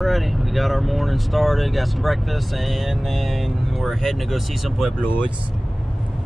Alrighty, we got our morning started, got some breakfast, and then we're heading to go see some pueblos.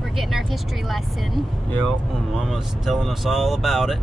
We're getting our history lesson. Yep, Mama's telling us all about it.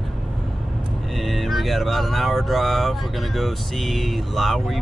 And we got about an hour drive. We're gonna go see Lowry,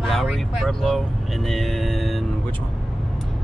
Lowry Pueblo, and then which one?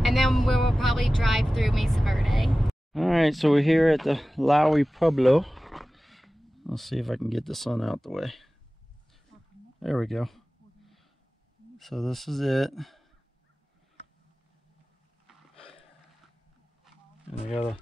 And then we will probably drive through Mesa Verde. Alright, so we're here at the Lowry Pueblo. Let's see if I can get the sun out the way. There we go. So this is it. And I got a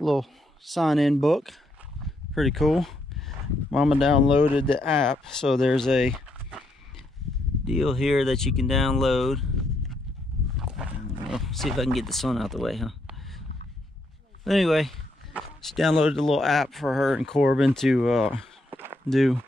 little sign-in book. Pretty cool. Mama downloaded the app, so there's a deal here that you can download. See if I can get the sun out the way, huh? Anyway, she downloaded a little app for her and Corbin to uh, do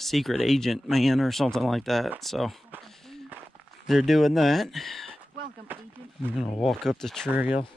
secret agent man or something like that. So they're doing that. Welcome, agent. I'm gonna walk up the trail.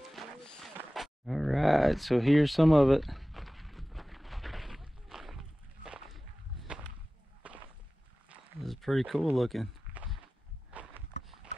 All right, so here's some of it. This is pretty cool looking.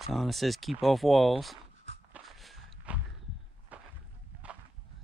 Sign that says keep off walls.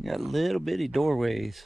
Got little bitty doorways.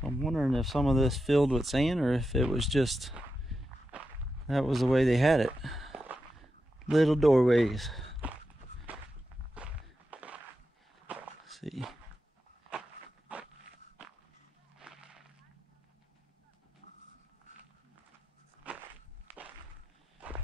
So I'm wondering if some of this filled with sand or if it was just that was the way they had it. Little doorways. see.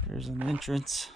There's an entrance.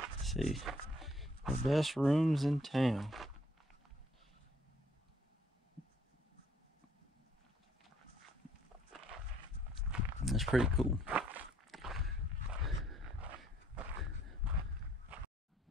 Let's see. The best rooms in town. That's pretty cool.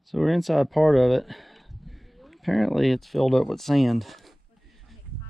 So we're inside part of it. Apparently it's filled up with sand.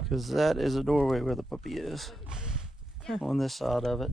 Because that is a doorway where the puppy is. On this side of it.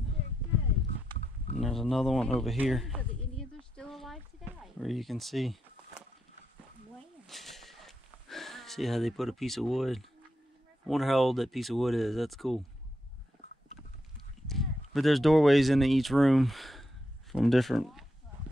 And there's another one over here The Indians are still alive today. where you can see. See how they put a piece of wood. Wonder how old that piece of wood is. That's cool. But there's doorways into each room from different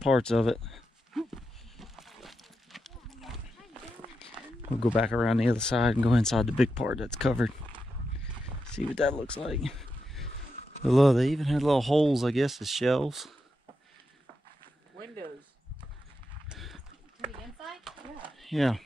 parts of it. We'll go back around the other side and go inside the big part that's covered. See what that looks like. But look, they even had little holes, I guess, as shelves. Windows. Inside? Yeah.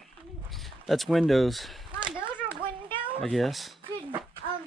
That's windows, Mom, those are windows. I guess. Could, um,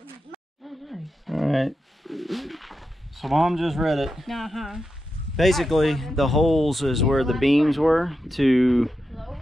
Alright. So mom just read it. Uh huh. Basically, the holes is where the beams were to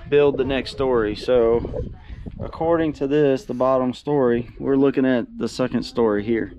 build the next story. So, according to this, the bottom story, we're looking at the second story here.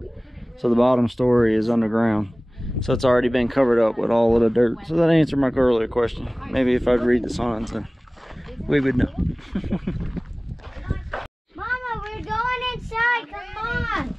So the bottom story is underground. So it's already been covered up with all of the dirt. So that answered my earlier question. Maybe if I'd read the signs, then we would know. Mama, we're going inside. Come on.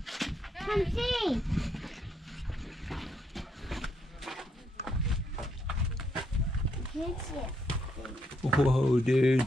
Come see. Can't see it. Whoa, dude.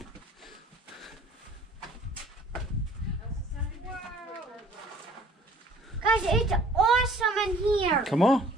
Guys, it's awesome in here. Come on.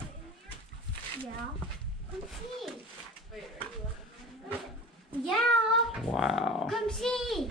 Yeah. Come see. Yeah. Wow. Come see.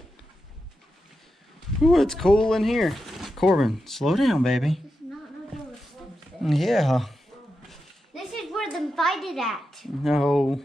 Ooh, it's cool in here. Corbin, slow down, baby. Not no door steps. Yeah. This is where them fighted at. No.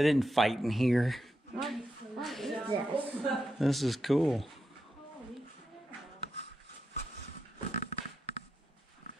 They didn't fight in here. What is this? This is cool.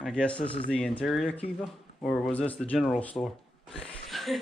I guess this is the interior Kiva? Or was this the general store?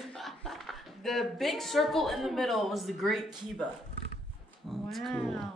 The big circle in the middle was the Great Kiva. Oh, that's cool. Wow.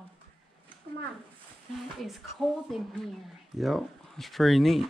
Come on. That is cold in here. Yep, it's pretty neat.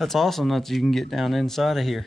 That's awesome that you can get down inside of here.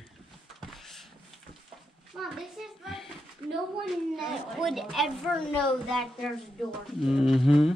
Mom, this is like no one that would ever know that there's a door. Mm-hmm.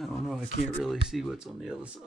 I don't know, I can't really see what's on the other side.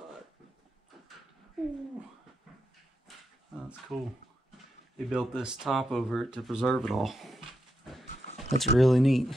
Ooh. That's cool. They built this top over it to preserve it all. That's really neat.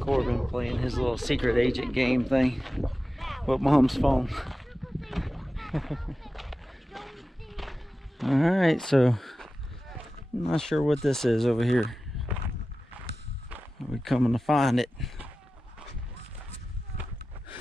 Corbin playing his little secret agent game thing with mom's phone. All right, so I'm not sure what this is over here. We're coming to find it.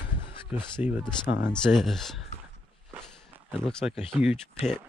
Let's go see what the sign says. It looks like a huge pit.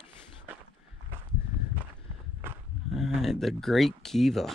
All right, the Great Kiva.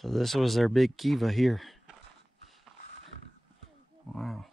So this was their big Kiva here. Wow.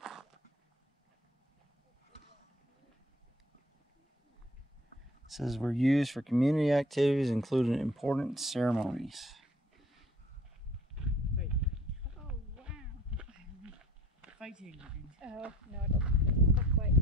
It says were used for community activities, including important ceremonies. Fighting. Oh, no, it doesn't look like.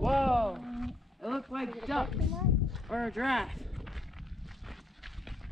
Whoa! It looked like ducks or a giraffe.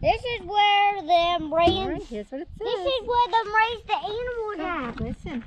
This is where them Alright, raised. here's what it says. This is where them raised the animals at. Listen,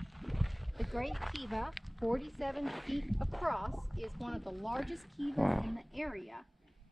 the Great Kiva, 47 feet across, is one of the largest kivas in the area.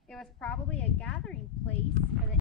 It was probably a gathering place for the